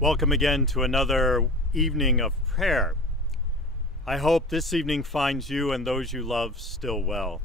Welcome again to another evening of prayer. I hope this evening finds you and those you love still well.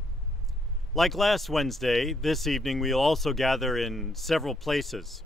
Like last Wednesday, this evening we'll also gather in several places.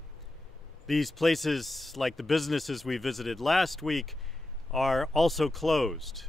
These places, like the businesses we visited last week, are also closed,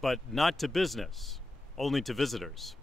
but not to business, only to visitors.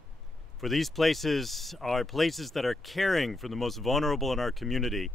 For these places are places that are caring for the most vulnerable in our community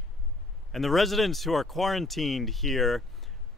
and the residents who are quarantined here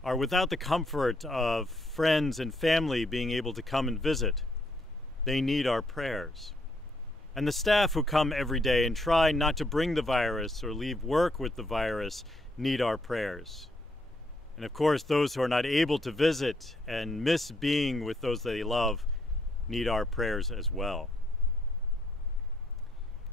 are without the comfort of friends and family being able to come and visit. They need our prayers. And the staff who come every day and try not to bring the virus or leave work with the virus need our prayers. And of course, those who are not able to visit and miss being with those they love need our prayers as well.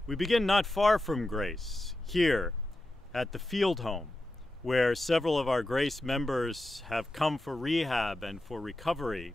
We begin not far from grace, here at the field home, where several of our Grace members have come for rehab and for recovery,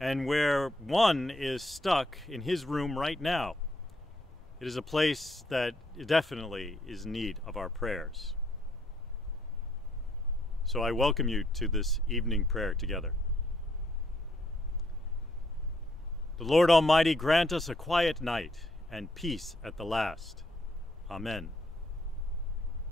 and where one is stuck in his room right now. It is a place that definitely is in need of our prayers. So I welcome you to this evening prayer together. The Lord Almighty grant us a quiet night and peace at the last. Amen.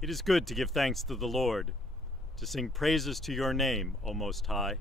It is good to give thanks to the Lord, to sing praises to your name, O Most High,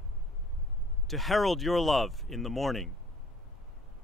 to herald your love in the morning,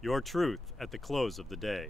your truth at the close of the day.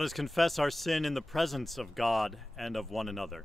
Let us confess our sin in the presence of God and of one another.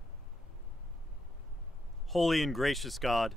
Holy and gracious God,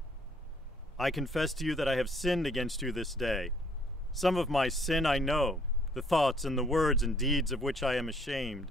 I confess to you that I have sinned against you this day. Some of my sin I know, the thoughts and the words and deeds of which I am ashamed,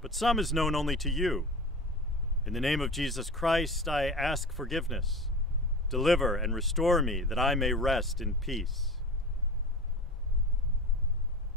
but some is known only to you. In the name of Jesus Christ, I ask forgiveness. Deliver and restore me that I may rest in peace.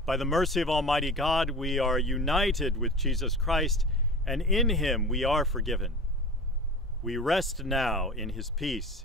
By the mercy of Almighty God, we are united with Jesus Christ, and in him we are forgiven. We rest now in his peace,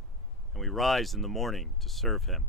and we rise in the morning to serve him.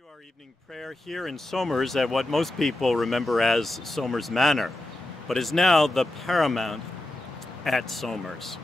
Continue our evening prayer here in Somers at what most people remember as Somers Manor, but is now the Paramount at Somers.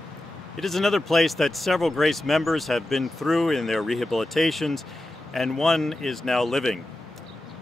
It is another place that several Grace members have been through in their rehabilitations, and one is now living.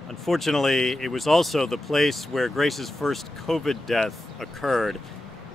Unfortunately, it was also the place where Grace's first COVID death occurred.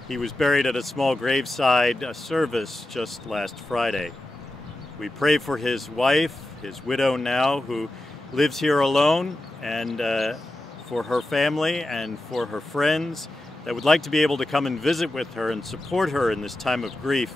He was buried at a small graveside a service just last Friday. We pray for his wife, his widow now, who lives here alone, and uh, for her family and for her friends that would like to be able to come and visit with her and support her in this time of grief,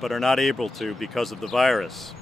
but are not able to because of the virus.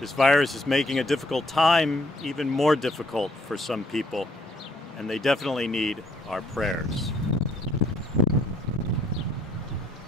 This virus is making a difficult time even more difficult for some people, and they definitely need our prayers.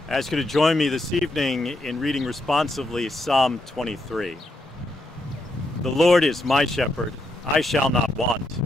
I ask you to join me this evening in reading responsively Psalm 23. The Lord is my shepherd, I shall not want.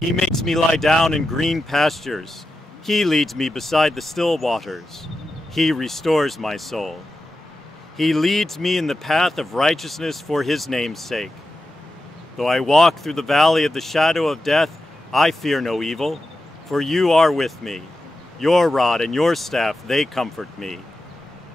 He makes me lie down in green pastures. He leads me beside the still waters. He restores my soul. He leads me in the path of righteousness for his name's sake. Though I walk through the valley of the shadow of death, I fear no evil, for you are with me. Your rod and your staff, they comfort me.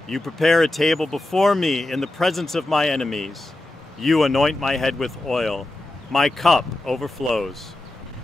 You prepare a table before me in the presence of my enemies. You anoint my head with oil. My cup overflows.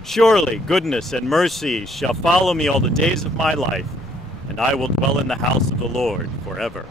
Surely goodness and mercy shall follow me all the days of my life, and I will dwell in the house of the Lord forever.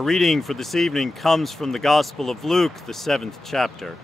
Our reading for this evening comes from the Gospel of Luke, the seventh chapter.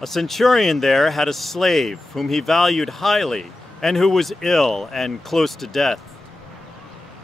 A centurion there had a slave whom he valued highly and who was ill and close to death.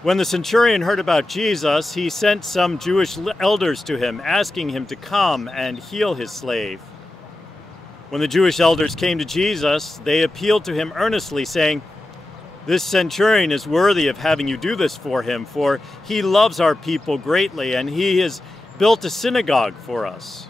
When the centurion heard about Jesus, he sent some Jewish elders to him, asking him to come and heal his slave. When the Jewish elders came to Jesus, they appealed to him earnestly, saying, this centurion is worthy of having you do this for him, for he loves our people greatly, and he has built a synagogue for us.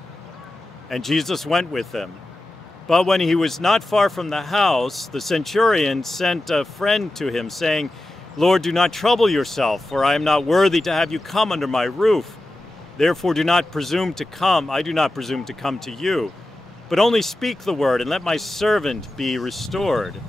And Jesus went with them. But when he was not far from the house, the centurion sent a friend to him, saying, Lord, do not trouble yourself, for I am not worthy to have you come under my roof. Therefore, do not presume to come, I do not presume to come to you, but only speak the word, and let my servant be restored.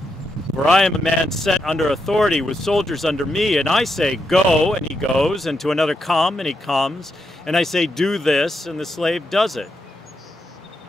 For I am a man set under authority with soldiers under me, and I say, Go, and he goes, and to another, Come, and he comes, and I say, Do this, and the slave does it.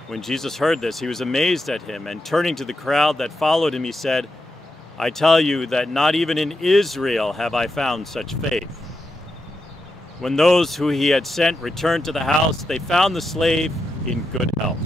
When Jesus heard this, he was amazed at him, and turning to the crowd that followed him, he said, I tell you that not even in Israel have I found such faith. When those who he had sent returned to the house, they found the slave in good health.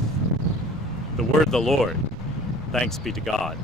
The word of the Lord. Thanks be to God.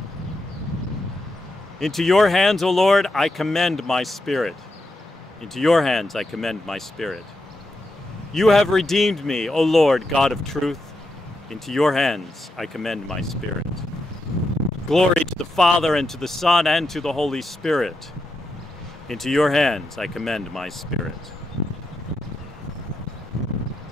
Into your hands, O Lord, I commend my spirit. Into your hands I commend my spirit. You have redeemed me, O Lord, God of truth. Into your hands I commend my spirit. Glory to the Father, and to the Son, and to the Holy Spirit. Into your hands I commend my spirit.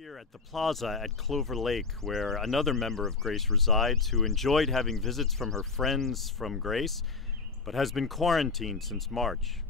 here at the plaza at Clover Lake, where another member of Grace resides who enjoyed having visits from her friends from Grace, but has been quarantined since March.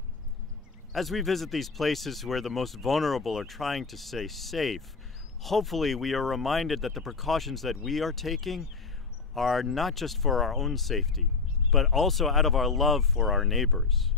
As we visit these places where the most vulnerable are trying to stay safe, hopefully we are reminded that the precautions that we are taking are not just for our own safety, but also out of our love for our neighbors.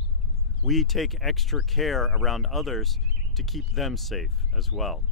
We take extra care around others to keep them safe as well.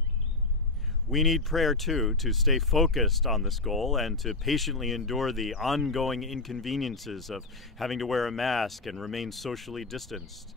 We need prayer too to stay focused on this goal and to patiently endure the ongoing inconveniences of having to wear a mask and remain socially distanced.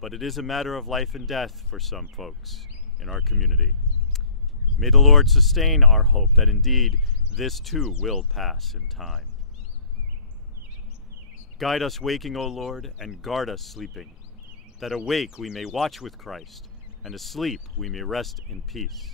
But it is a matter of life and death for some folks in our community. May the Lord sustain our hope that indeed this too will pass in time. Guide us waking, O Lord, and guard us sleeping, that awake we may watch with Christ, and asleep we may rest in peace.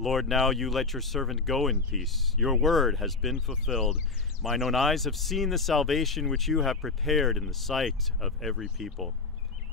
Lord, now you let your servant go in peace. Your word has been fulfilled. Mine own eyes have seen the salvation which you have prepared in the sight of every people,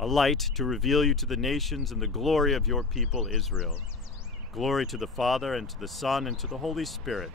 a light to reveal you to the nations and the glory of your people Israel. Glory to the Father, and to the Son, and to the Holy Spirit,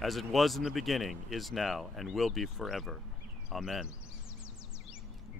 as it was in the beginning, is now, and will be forever. Amen.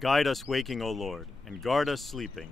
Guide us waking, O Lord, and guard us sleeping,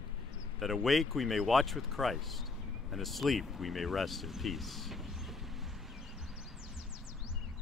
that awake we may watch with Christ and asleep we may rest in peace.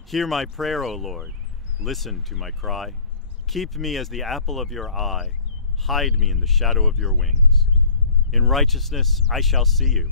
Hear my prayer, O Lord. Listen to my cry. Keep me as the apple of your eye. Hide me in the shadow of your wings. In righteousness I shall see you.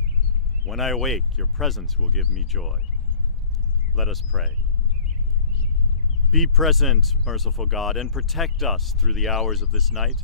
When I awake, your presence will give me joy. Let us pray. Be present, merciful God, and protect us through the hours of this night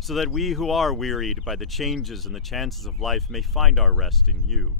so that we who are wearied by the changes and the chances of life may find our rest in you.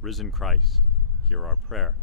Risen Christ, hear our prayer.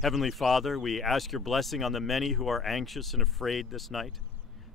Heavenly Father, we ask your blessing on the many who are anxious and afraid this night.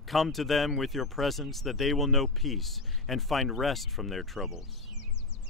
Come to them with your presence that they will know peace and find rest from their troubles.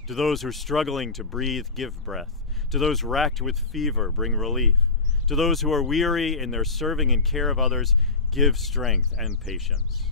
To those who are struggling to breathe, give breath. To those racked with fever, bring relief. To those who are weary in their serving and care of others, give strength and patience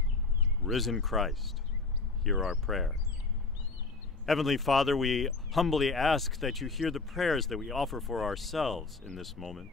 risen Christ, hear our prayer. Heavenly Father, we humbly ask that you hear the prayers that we offer for ourselves in this moment.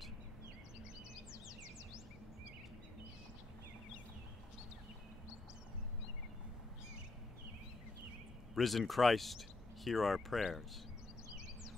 Risen Christ, hear our prayers.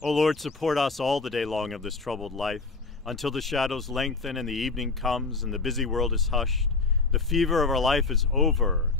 O Lord, support us all the day long of this troubled life, until the shadows lengthen and the evening comes and the busy world is hushed. The fever of our life is over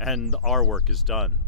and our work is done.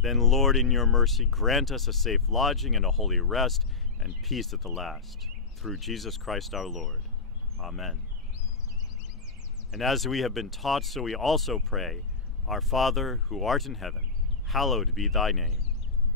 Then, Lord, in your mercy, grant us a safe lodging and a holy rest and peace at the last. Through Jesus Christ our Lord. Amen. And as we have been taught, so we also pray Our Father, who art in heaven, hallowed be thy name.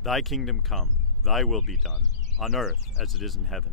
Thy kingdom come, thy will be done, on earth as it is in heaven.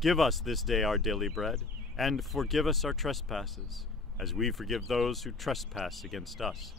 Give us this day our daily bread, and forgive us our trespasses, as we forgive those who trespass against us.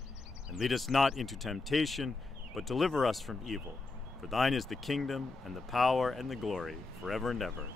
And lead us not into temptation, but deliver us from evil. For thine is the kingdom, and the power, and the glory, forever and ever.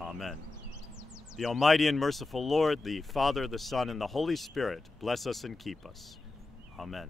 Amen. The Almighty and merciful Lord, the Father, the Son, and the Holy Spirit, bless us and keep us. Amen.